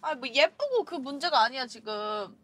아니 뭐 예쁘고 그 문제가 아니야 지금.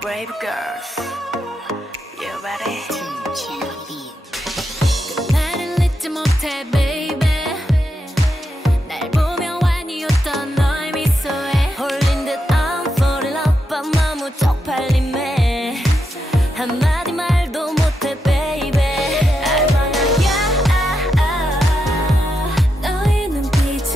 Brave girls, you ready? 끝나는 늦지 못해.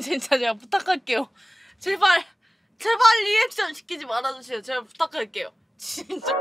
진짜 제가 부탁할게요. 제발 제발 리액션 시키지 말아주세요. 제가 부탁할게요. 진짜.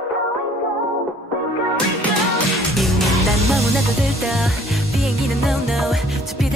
비행기는 no no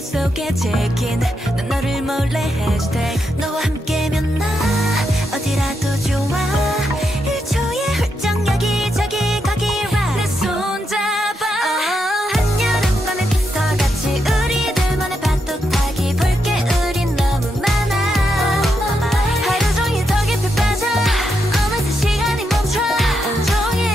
속에 check in 난 너를 몰래 해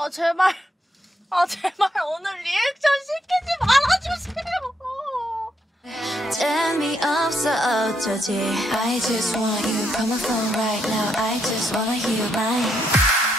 아 제발 아 제발 오늘 리액션 시키지 말아주세요 Tell me 없어 어쩌지 I just want you Come on phone right now I just wanna hear mine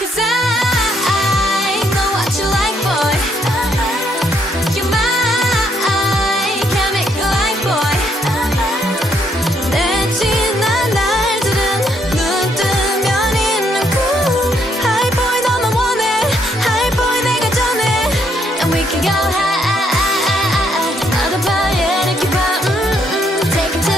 Cause I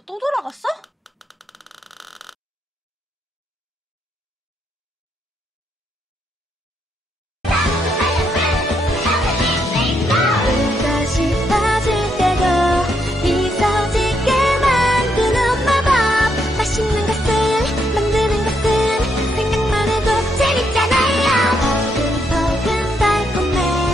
또 돌아갔어?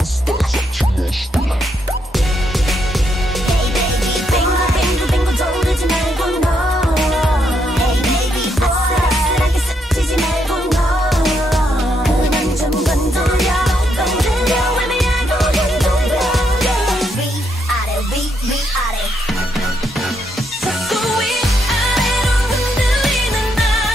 costas.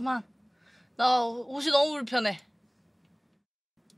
그만. 나 옷이 너무 불편해.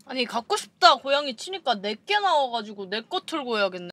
아니 갖고 싶다 고양이 치니까 내게 나와가지고 내 거 틀고 해야겠네.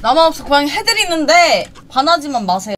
나만 없어 고양이 해드리는데 반하지만 마세요.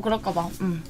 어, 그럴까봐. 음.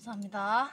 감사합니다.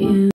you.